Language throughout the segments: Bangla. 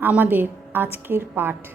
আমাদের আজকের পাঠ।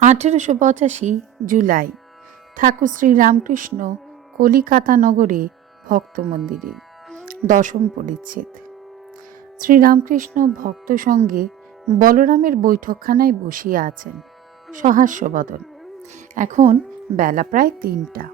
আঠেরোশো পঁচাশি জুলাই, ঠাকুর শ্রী রামকৃষ্ণ কলিকাতা নগরে ভক্ত মন্দিরে, দশম পরিচ্ছেদ। শ্রীরামকৃষ্ণ ভক্ত সঙ্গে বলরামের বৈঠকখানায় বসিয়া আছেন, সহাস্যবদন। এখন বেলা প্রায় তিনটা।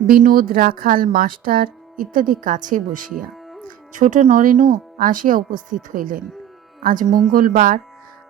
বিনোদ, রাখাল, মাস্টার ইত্যাদি কাছে বসিয়া ছোট নরেনও আসিয়া উপস্থিত হইলেন। আজ মঙ্গলবার,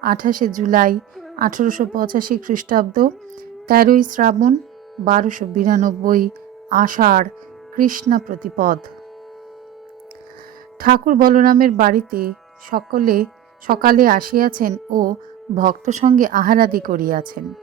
আঠাশে জুলাই, আঠারোশো পঁচাশি খ্রিস্টাব্দ, তেরোই শ্রাবণ, বারোশো বিরানব্বই, আষাঢ়, কৃষ্ণা প্রতিপদ। ঠাকুর বলরামের বাড়িতে সকলে, সকালে আসিয়াছেন ও ভক্ত সঙ্গে আহারাদি করিয়াছেন।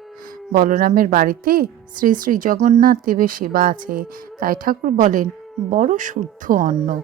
বলরামের বাড়িতে শ্রী শ্রী জগন্নাথ দেবের সেবা আছে, তাই ঠাকুর বলেন, বড় শুদ্ধ অন্ন।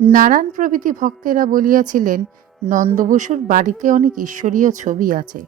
নারায়ণ প্রভৃতি ভক্তেরা বলিয়াছিলেন নন্দবসুর বাড়িতে অনেক ঈশ্বরীয় ছবি আছে।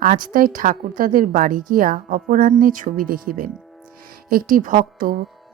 আজ তাই ঠাকুর তাদের বাড়ি গিয়া অপরাহ্নে ছবি দেখিবেন। একটি ভক্ত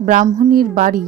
ব্রাহ্মণীর বাড়ি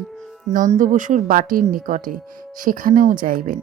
নন্দবসুর বাটির নিকটে, সেখানেও যাইবেন।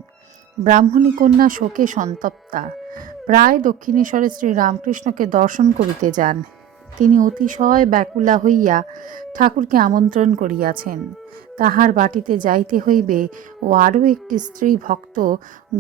ব্রাহ্মণী কন্যা শোকে সন্তপ্তা। প্রায় দক্ষিণেশ্বরে শ্রী রামকৃষ্ণকে দর্শন করিতে যান। তিনি অতিশয় ব্যাকুলা হইয়া ঠাকুরকে আমন্ত্রণ করিয়াছেন। তাহার বাটিতে যাইতে হইবে ও আরও একটি স্ত্রী ভক্ত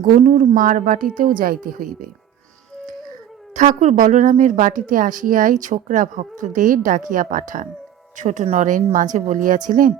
গনুর মার বাটিতেও যাইতে হইবে। ঠাকুর বলরামের বাটিতে আসিয়াই ছোকরা ভক্তদের ডাকিয়া পাঠান। ছোট নরেন মাঝে বলিয়াছিলেন,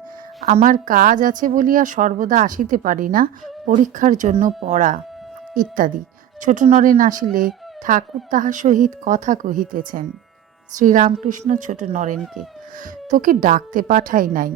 আমার কাজ আছে বলিয়া সর্বদা আসিতে পারি না, পরীক্ষার জন্য পড়া। ইত্যাদি। ছোট নরেন আসিলে ঠাকুর তাহার সহিত কথা কহিতেছেন। শ্রীরামকৃষ্ণ ছোট নরেনকে। তোকে ডাকতে পাঠাই নাই।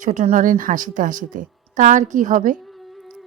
ছোট নরেন হাসিতে হাসিতে। তার কি হবে?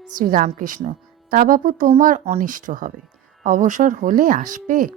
শ্রীরামকৃষ্ণ, তা বাবু তোমার অনিষ্ট হবে। অবসর হলে আসবে?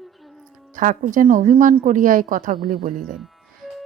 ঠাকুর যেন অভিমান করিয়া এই কথাগুলি বলিলেন।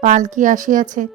পালকি আসিয়াছে।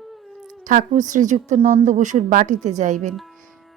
ঠাকুর শ্রীযুক্ত নন্দ বসুর বাটিতে যাইবেন।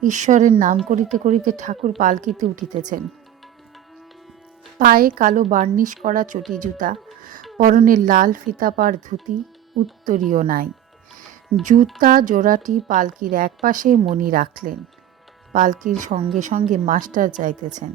ঈশ্বরের নাম করিতে করিতে ঠাকুর পালকিতে উঠিতেছেন। পায়ে কালো বার্নিশ করা চটি জুতা পরনে লাল ফিতাপার ধুতি, উত্তরীয় নাই। জুতা জোড়াটি পালকির একপাশে মণি রাখলেন। পালকির সঙ্গে সঙ্গে মাস্টার যাইতেছেন।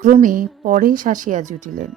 ক্রমে পরেই শাসিয়া জুটিলেন।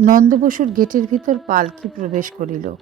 নন্দবসুর গেটের ভিতর পালকি প্রবেশ করিল।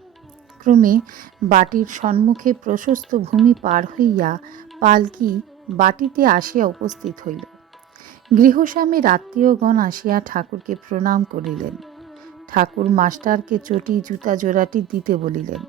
ক্রমে বাটির সম্মুখে প্রশস্ত ভূমি পার হইয়া পালকি বাটিতে আসিয়া উপস্থিত হইল। গৃহস্বামীর আত্মীয়গণ আসিয়া ঠাকুরকে প্রণাম করিলেন। ঠাকুর মাস্টারকে চটি, জুতা, জোড়াটি দিতে বলিলেন।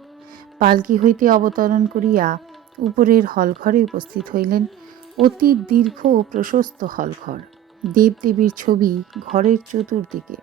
পালকি হইতে অবতরণ করিয়া উপরের হলঘরে উপস্থিত হইলেন। অতি দীর্ঘ ও প্রশস্ত হলঘর। দেবদেবীর ছবি ঘরের চতুর্দিকে।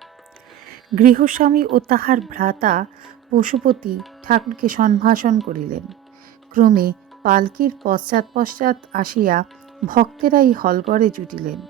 গৃহস্বামী ও তাহার ভ্রাতা পশুপতি ঠাকুরকে সম্ভাষণ করিলেন। ক্রমে পালকির পশ্চাৎ পশ্চাৎ আসিয়া ভক্তেরা এই হলঘরে জুটিলেন।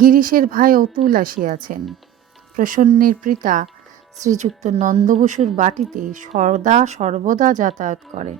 গিরিশের ভাই অতুল আসিয়াছেন। প্রসন্নের পিতা শ্রীযুক্ত নন্দবসুর বাটিতে সর্দা সর্বদা যাতায়াত করেন।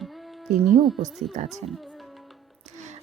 তিনিও উপস্থিত আছেন।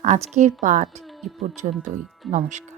আজকের পাঠ এ পর্যন্তই। নমস্কার।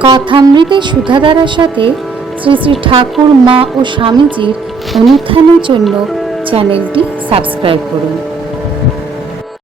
কথামৃতে সুধাধারার সাথে শ্রী শ্রী ঠাকুর, মা ও স্বামীজির অনুষ্ঠানের জন্য চ্যানেলটি সাবস্ক্রাইব করুন।